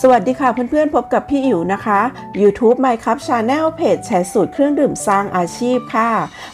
สวัสดีค่ะเพื่อนๆพบกับพี่อิ๋วนะคะ YouTube My Cup Channel เพจแชร์สูตรเครื่องดื่มสร้างอาชีพค่ะ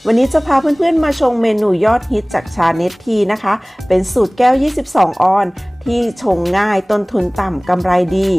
วันนี้จะพาเพื่อนๆมาชงเมนูยอดฮิตจากชาเนตทีนะคะ เป็นสูตรแก้ว 22 ออน ที่ชงง่ายต้นทุนต่ำกำไรดี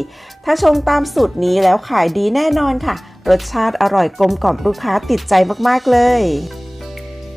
ถ้าชงตามสูตรนี้แล้วขายดีแน่นอนค่ะ รสชาติอร่อยกลมกล่อมลูกค้าติดใจมากๆเลย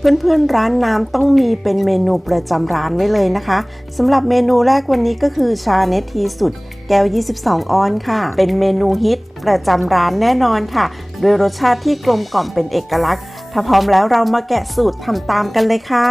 เพื่อนๆ ร้านน้ำต้องมีเป็นเมนูประจำร้านไว้เลยนะคะสำหรับเมนูแรกวันนี้ก็คือชาเนทีสุดแก้ว 22 ออนค่ะ เป็นเมนูฮิตประจำร้านแน่นอนค่ะโดยรสชาติที่กลมกล่อมเป็นเอกลักษณ์ ถ้าพร้อมแล้วเรามาแกะสูตรทำตามกันเลยค่ะ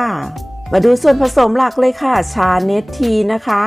มาดูส่วนผสมหลักเลยค่ะ ชาเนทีนะคะ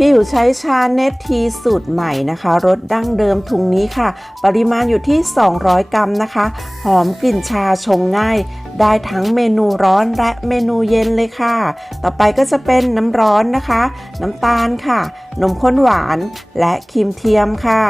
พี่อยู่ใช้ชาเนตทีสูตรใหม่นะคะรสดั้งเดิมถุงนี้ค่ะ ปริมาณอยู่ที่ 200 กรัมนะคะ หอมกลิ่นชาชงง่าย ได้ทั้งเมนูร้อนและเมนูเย็นเลยค่ะ ต่อไปก็จะเป็นน้ำร้อนนะคะ น้ำตาลค่ะ นมข้นหวานและครีมเทียมค่ะ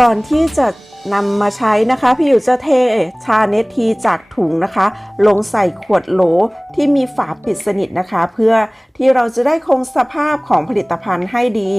ก่อนที่จะ นำมาใช้นะคะ พี่อยู่จะเทชาเนทีจากถุงนะคะ ลงใส่ขวดโหลที่มีฝาปิดสนิทนะคะ เพื่อที่เราจะได้คงสภาพของผลิตภัณฑ์ให้ดี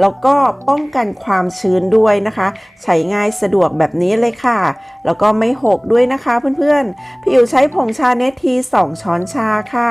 แล้วก็ป้องกันความชื้นด้วยนะคะ ใช้ง่ายสะดวกแบบนี้เลยค่ะ แล้วก็ไม่หกด้วยนะคะเพื่อนๆ พี่อยู่ใช้ผงชาเนที2 ช้อนชาค่ะ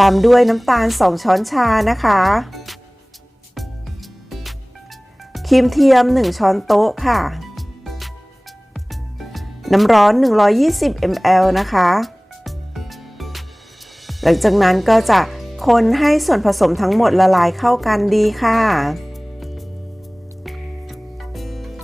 ตามด้วยน้ำตาล 2 ช้อนชานะคะ รีมเทียม 1 ช้อนโต๊ะค่ะ น้ำร้อน 120 ml นะคะ หลังจากนั้นก็จะคนให้ส่วนผสมทั้งหมดละลายเข้ากันดีค่ะ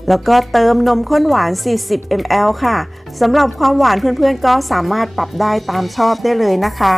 แล้วก็เติมนมข้นหวาน 40 ml ค่ะสำหรับความหวานเพื่อนๆ ก็สามารถปรับได้ตามชอบได้เลยนะคะ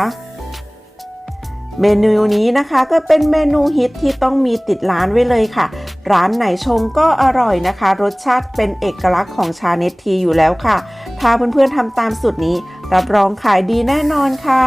เมนูนี้นะคะก็เป็นเมนูฮิตที่ต้องมีติดร้านไว้เลยค่ะ ร้านไหนชงก็อร่อยนะคะ รสชาติเป็นเอกลักษณ์ของชาเนตทีอยู่แล้วค่ะ ถ้าเพื่อนๆทำตามสูตรนี้ รับรองขายดีแน่นอนค่ะ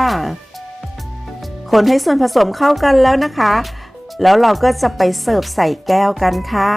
คนให้ส่วนผสมเข้ากันแล้วนะคะ แล้วเราก็จะไปเสิร์ฟใส่แก้วกันค่ะ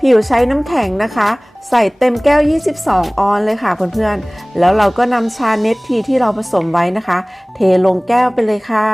ผิวใช้น้ำแข็งนะคะ ใส่เต็มแก้ว 22 ออนเลยค่ะเพื่อนๆ แล้วเราก็นำชาเนตทีที่เราผสมไว้นะคะ เทลงแก้วไปเลยค่ะ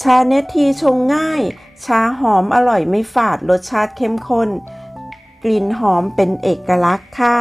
ชาเนตทีชงง่าย ชาหอมอร่อยไม่ฝาดรสชาติเข้มข้น กลิ่นหอมเป็นเอกลักษณ์ค่ะ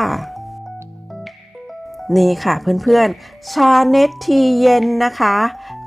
นี่ค่ะเพื่อนๆ ชาเนตทีเย็นนะคะ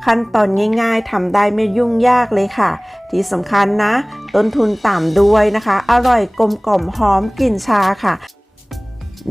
ขั้นตอนง่ายๆทำได้ไม่ยุ่งยากเลยค่ะ ที่สำคัญนะ ต้นทุนต่ำด้วยนะคะ อร่อยกลมกล่อมหอมกลิ่นชาค่ะ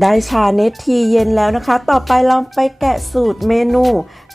ได้ชาเนตทีเย็นแล้วนะคะ ต่อไปเราไปแกะสูตรเมนู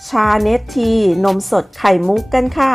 ชาเนตทีนมสดไข่มุกกันค่ะ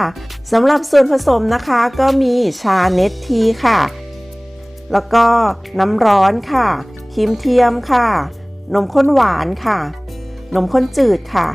สำหรับส่วนผสมนะคะก็มีชาเนตทีค่ะ แล้วก็น้ำร้อนค่ะครีมเทียมค่ะ นมข้นหวานค่ะ นมข้นจืดค่ะ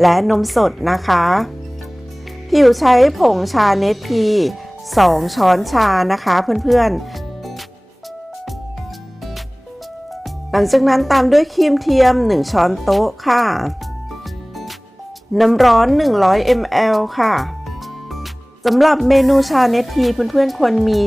และนมสดนะคะ ผิวใช้ผงชาเนตที2 ช้อนชานะคะเพื่อนๆ หลังจากนั้นตามด้วยครีมเทียม 1 ช้อนโต๊ะค่ะ น้ำร้อน 100 ml ค่ะ สำหรับเมนูชาเนตทีเพื่อนๆควรมี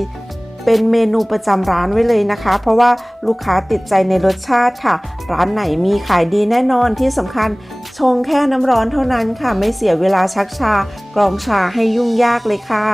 เป็นเมนูประจำร้านไว้เลยนะคะ เพราะว่าลูกค้าติดใจในรสชาติค่ะ ร้านไหนมีขายดีแน่นอนที่สำคัญชงแค่น้ำร้อนเท่านั้นค่ะ ไม่เสียเวลาชักชากรองชาให้ยุ่งยากเลยค่ะ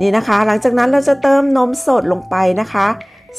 นี่นะคะ หลังจากนั้นเราจะเติมนมสดลงไปนะคะ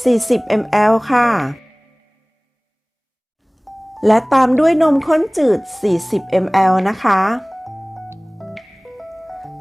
40 ml ค่ะ และตามด้วยนมข้นจืด 40 ml นะคะ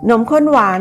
นมข้นหวาน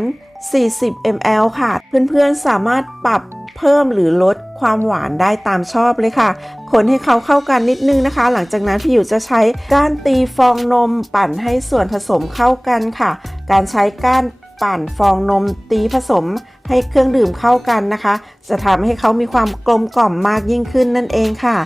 40 ml ค่ะ เพื่อนๆ สามารถปรับเพิ่มหรือลดความหวานได้ตามชอบเลยค่ะ คนให้เขาเข้ากันนิดนึงนะคะ หลังจากนั้นพี่อยู่จะใช้ก้านตีฟองนมปั่นให้ส่วนผสมเข้ากันค่ะ การใช้ก้านปั่นฟองนมตีผสมให้เครื่องดื่มเข้ากันนะคะ จะทำให้เขามีความกลมกล่อมมากยิ่งขึ้นนั่นเองค่ะ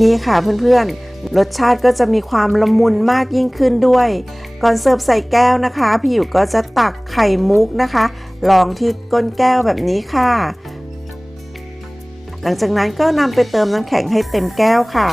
นี่ค่ะเพื่อนๆ รสชาติก็จะมีความละมุนมากยิ่งขึ้นด้วย ก่อนเสิร์ฟใส่แก้วนะคะ พี่อยู่ก็จะตักไข่มุกนะคะรองที่ก้นแก้วแบบนี้ค่ะ หลังจากนั้นก็นำไปเติมน้ำแข็งให้เต็มแก้วค่ะ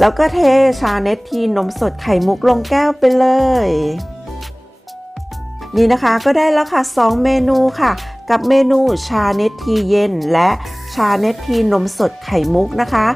แล้วก็เทชาเนตทีนมสดไข่มุกลงแก้วไปเลย นี่นะคะก็ได้แล้วค่ะ 2 เมนูค่ะ กับเมนูชาเนตทีเย็น และชาเนตทีนมสดไข่มุกนะคะ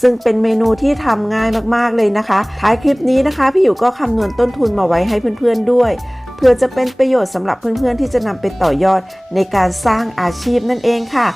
ซึ่งเป็นเมนูที่ทำง่ายมากๆเลยนะคะ ท้ายคลิปนี้นะคะพี่อยู่ก็คำนวณต้นทุนมาไว้ให้เพื่อนๆด้วยเพื่อจะเป็นประโยชน์สำหรับเพื่อนๆที่จะนำไปต่อยอดในการสร้างอาชีพนั่นเองค่ะ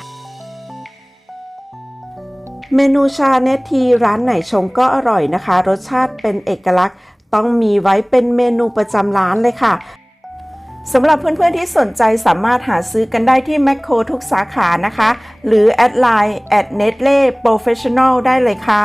เมนูชาเนตทีร้านไหนชงก็อร่อยนะคะ รสชาติเป็นเอกลักษณ์ ต้องมีไว้เป็นเมนูประจำร้านเลยค่ะ สำหรับเพื่อนๆที่สนใจสามารถหาซื้อกันได้ที่แมคโครทุกสาขานะคะ หรือแอดไลน์แอดเนตเล่โปรเฟชชั่นอลได้เลยค่ะ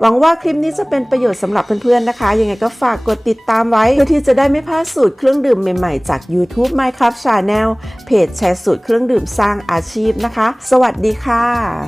หวังว่าคลิปนี้จะเป็นประโยชน์สำหรับเพื่อนๆนะคะ ยังไงก็ฝากกดติดตามไว้ เพื่อที่จะได้ไม่พลาดสูตรเครื่องดื่มใหม่ๆ จาก YouTube Minecraft Channel เพจแชร์สูตรเครื่องดื่มสร้างอาชีพนะคะ สวัสดีค่ะ